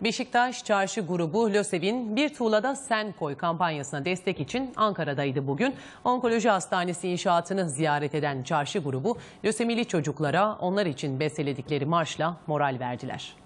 Beşiktaş Çarşı grubu LÖSEV'in Bir Tuğla'da Sen Koy kampanyasına destek için Ankara'daydı bugün. Onkoloji Hastanesi inşaatını ziyaret eden çarşı grubu lösemili çocuklara onlar için besteledikleri marşla moral verdiler.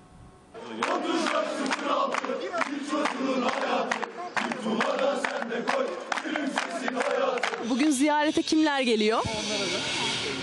Bugün ziyarete kimler geliyor?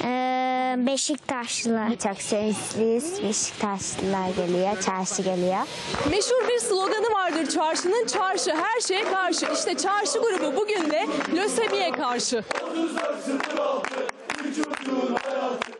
Ee, Beşiktaşlılar. Çok sevinçliyiz. Beşiktaşlılar geliyor, çarşı geliyor. Meşhur bir sloganı vardır çarşının çarşı her şeye karşı. İşte çarşı grubu bugün de lösemiye karşı.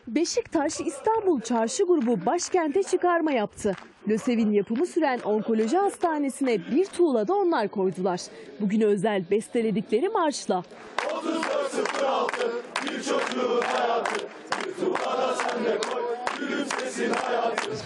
Beşiktaş İstanbul Çarşı Grubu başkente çıkarma yaptı. LÖSEV'in yapımı süren onkoloji hastanesine bir tuğla da onlar koydular. Bugün özel besteledikleri marşla.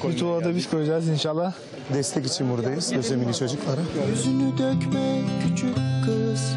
Kutuva'da biz koyacağız inşallah. Destek için buradayız. Lösemili çocuklara. Yüzünü dökme küçük kız.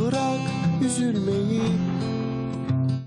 Bırak üzülmeyi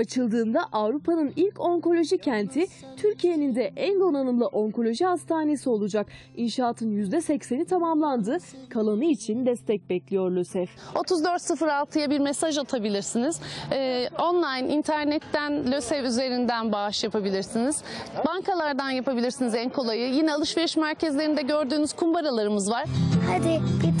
Açıldığında Avrupa'nın ilk onkoloji kenti, Türkiye'nin de en donanımlı onkoloji hastanesi olacak. İnşaatın %80'i tamamlandı. Kalanı için destek bekliyor LÖSEV. 3406'ya bir mesaj atabilirsiniz. Ee, online, internetten, LÖSEV üzerinden bağış yapabilirsiniz. Bankalardan yapabilirsiniz en kolayı. Yine alışveriş merkezlerinde gördüğünüz kumbaralarımız var. Hadi bir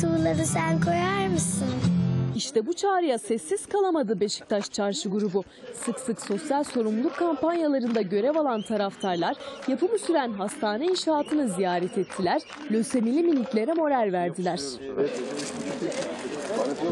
tuğları sen koyar mısın? İşte bu çağrıya sessiz kalamadı Beşiktaş Çarşı grubu. Sık sık sosyal sorumluluk kampanyalarında görev alan taraftarlar yapımı süren hastane inşaatını ziyaret ettiler. Lösemili miniklere moral verdiler.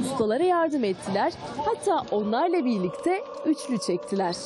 Ustalara yardım ettiler. Hatta onlarla birlikte üçlü çektiler.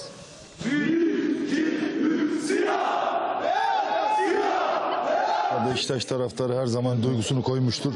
Beşiktaş taraftarı her zaman duygusunu koymuştur.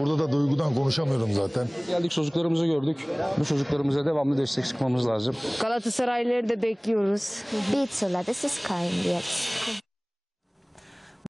Burada da duygudan konuşamıyorum zaten. Geldik çocuklarımızı gördük. Bu çocuklarımıza devamlı destek çıkmamız lazım. Galatasaraylıları da bekliyoruz. Bir tuğla da siz koyun diyoruz.